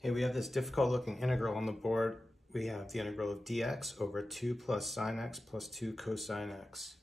Hey, we have this difficult looking integral on the board. We have the integral of dx over 2 plus sine x plus 2 cosine x.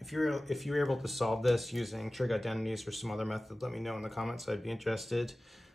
If you're, if you were able to solve this using trig identities or some other method, let me know in the comments. I'd be interested.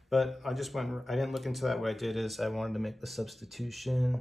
But I just went, I didn't look into that. What I did is I wanted to make the substitution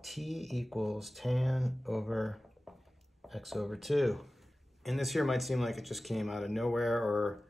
t equals tan over x over 2. And this here might seem like it just came out of nowhere or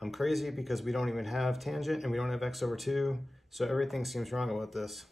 I'm crazy because we don't even have tangent and we don't have x over 2, so everything seems wrong about this.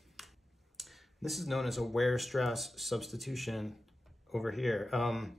This is known as a Weierstrass substitution over here. Um,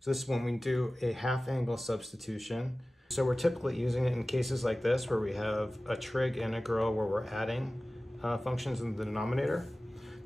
so this is when we do a half angle substitution. So we're typically using it in cases like this where we have a trig integral where we're adding uh, functions in the denominator.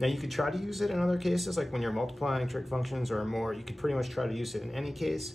Now you could try to use it in other cases, like when you're multiplying trig functions or more, you could pretty much try to use it in any case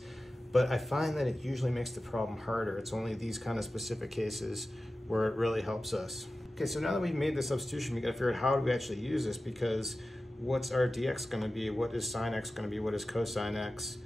but I find that it usually makes the problem harder. It's only these kind of specific cases where it really helps us. Okay, so now that we've made the substitution, we gotta figure out how do we actually use this because what's our dx gonna be? What is sine x gonna be? What is cosine x?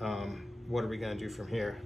Um, what are we gonna do from here?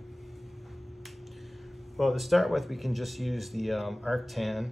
Well, to start with, we can just use the um, arctan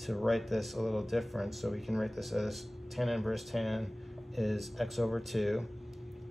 to write this a little different. So we can write this as tan inverse tan is x over 2.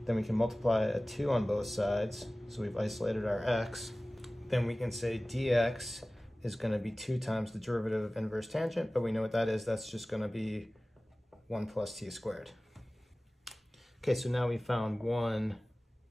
Then we can multiply a 2 on both sides. So we've isolated our x. Then we can say dx is going to be 2 times the derivative of inverse tangent, but we know what that is. That's just going to be 1 plus t squared. Okay, so now we found one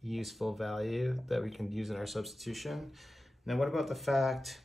useful value that we can use in our substitution. Now what about the fact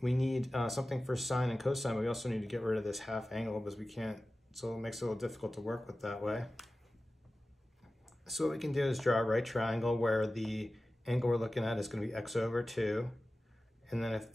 we need uh, something for sine and cosine, but we also need to get rid of this half angle because we can't, so it makes it a little difficult to work with that way. So what we can do is draw a right triangle where the angle we're looking at is going to be x over 2. And then if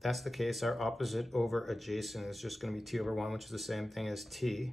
that's the case, our opposite over adjacent is just going to be t over 1, which is the same thing as t.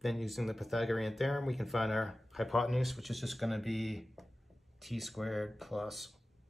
Then using the Pythagorean theorem, we can find our hypotenuse, which is just going to be t squared plus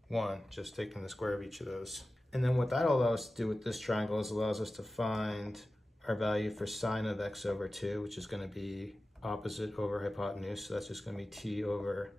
1, just taking the square of each of those. And then what that allows us to do with this triangle is allows us to find our value for sine of x over 2, which is going to be opposite over hypotenuse. So that's just going to be t over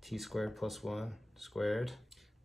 t squared plus 1 squared.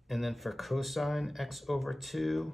And then for cosine x over 2,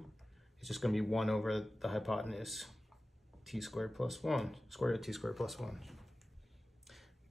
it's just going to be 1 over the hypotenuse, t squared plus 1, square root of t squared plus 1.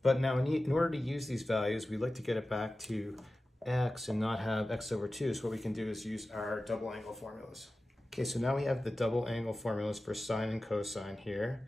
But now in order to use these values, we like to get it back to x and not have x over 2. So what we can do is use our double angle formulas. Okay, so now we have the double angle formulas for sine and cosine here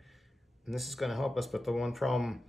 and this is going to help us, but the one problem,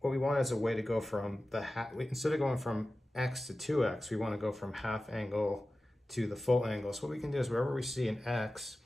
what we want is a way to go from the half, instead of going from x to 2x, we want to go from half angle to the full angle. So what we can do is wherever we see an x,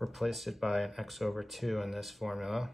replace it by an x over 2 in this formula,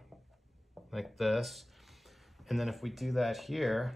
like this. And then if we do that here,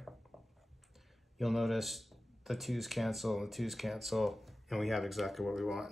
you'll notice the 2's cancel and the 2's cancel, and we have exactly what we want.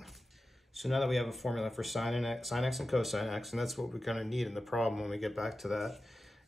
So now that we have a formula for sine, and x, sine x and cosine x, and that's what we're going to need in the problem when we get back to that.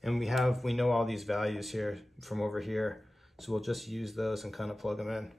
And we have, we know all these values here from over here, so we'll just use those and kind of plug them in.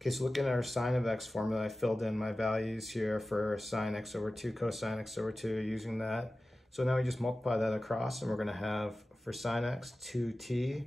Okay, so looking at our sine of x formula, I filled in my values here for sine x over 2, cosine x over 2 using that. So now we just multiply that across, and we're going to have for sine x 2t,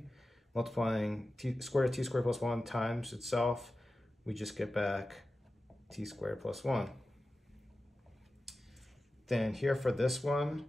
multiplying t square root of t squared plus 1 times itself, we just get back t squared plus 1. Then here for this one,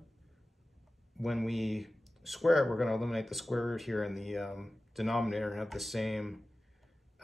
when we square it, we're going to eliminate the square root here in the um, denominator and have the same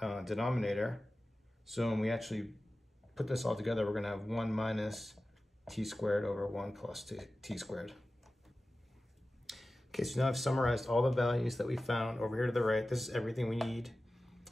uh, denominator. So when we actually put this all together, we're going to have 1 minus t squared over 1 plus t, t squared. Okay, so now I've summarized all the values that we found over here to the right. This is everything we need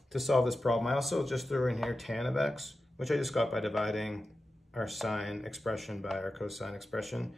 to solve this problem. I also just threw in here tan of x which I just got by dividing our sine expression by our cosine expression.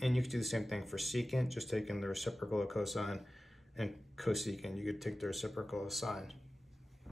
And you could do the same thing for secant, just taking the reciprocal of cosine and cosecant. You could take the reciprocal of sine.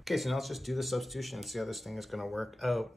Okay, so now let's just do the substitution and see how this thing is gonna work out.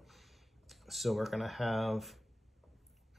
So we're gonna have,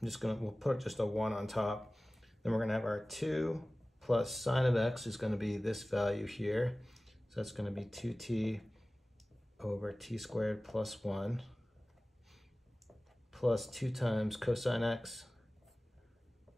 I'm just gonna, we'll put just a one on top. Then we're gonna have our two plus sine of x is gonna be this value here. So that's gonna be 2t over t squared plus one plus 2 times cosine x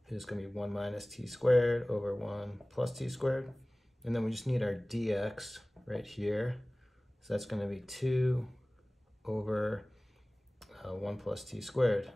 is going to be 1 minus t squared over 1 plus t squared. And then we just need our dx right here. So that's going to be 2 over uh, 1 plus t squared.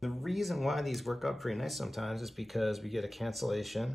The reason why these work out pretty nice sometimes is because we get a cancellation,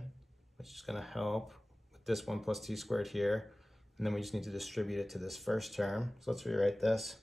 which is gonna help with this one plus t squared here. And then we just need to distribute it to this first term. So let's rewrite this.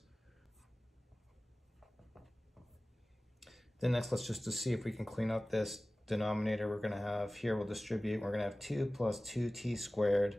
Then next, let's just to see if we can clean up this denominator we're gonna have here, we'll distribute, we're gonna have two plus two t squared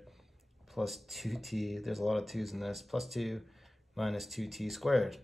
plus two t, there's a lot of twos in this, plus two minus two t squared.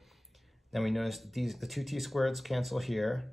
Then we notice these the two t squareds cancel here.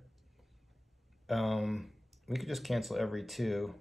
Um, we could just cancel every two,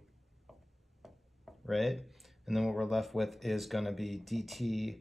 right? And then what we're left with is gonna be dt,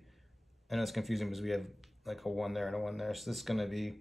I know it's confusing because we have like a one there and a one there, so this is gonna be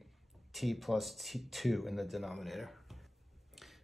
t plus t two in the denominator.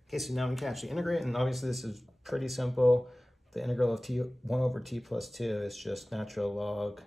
Okay, so now we can actually integrate, and obviously this is pretty simple. The integral of t 1 over t plus 2 is just natural log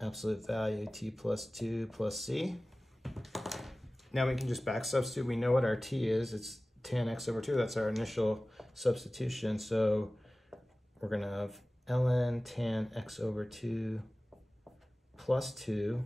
absolute value t plus 2 plus c. Now we can just back substitute. We know what our t is. It's tan x over 2. That's our initial substitution. So we're going to have ln tan x over 2 plus 2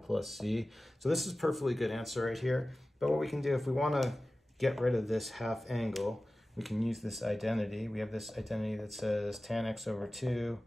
plus c. So this is perfectly good answer right here. But what we can do if we want to get rid of this half angle, we can use this identity. We have this identity that says tan x over 2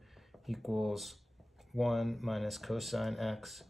equals 1 minus cosine x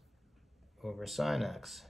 over sine x.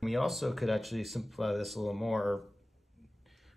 We also could actually simplify this a little more.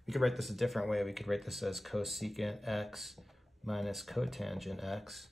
We could write this a different way. We could write this as cosecant x minus cotangent x,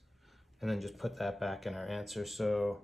and then just put that back in our answer. So,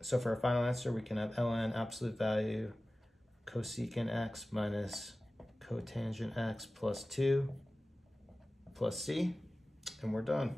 so for our final answer, we can have ln absolute value cosecant x minus cotangent x plus 2 plus c, and we're done.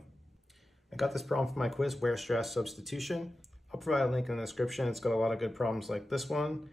I got this problem for my quiz, Weierstrass substitution. I'll provide a link in the description. It's got a lot of good problems like this one.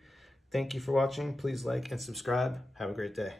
Thank you for watching. Please like and subscribe. Have a great day.